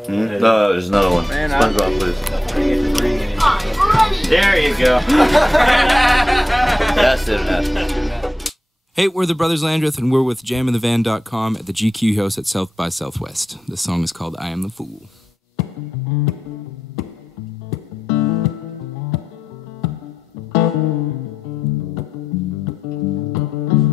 Mm, no, there's another one. Man, SpongeBob, please. There you go. That's it. That's Hey, we're the Brothers Landreth, and we're with jaminthevan.com at the GQ house at South by Southwest. The song is called I Am the Fool.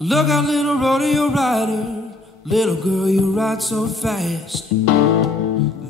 Look out, little rodeo rider, little girl, you ride so fast.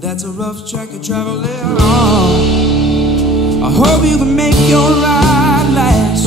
That's a rough track you're traveling on. I hope you can make your ride last.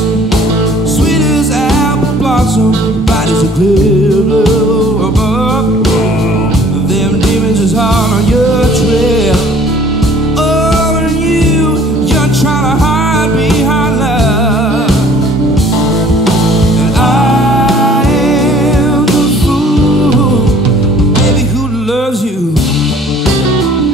Sweet as apple blossom, bodies are clear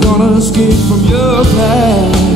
gonna escape from your past.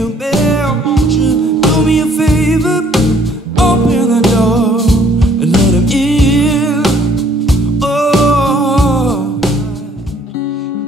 A bell. Won't you do me a favor? Open the door and let him in. Oh,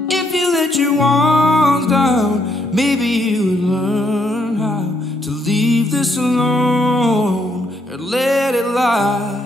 if you let your walls down, maybe you would learn how to leave this alone and let it lie.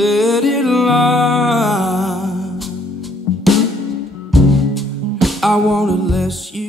Let it lie. I wanna let you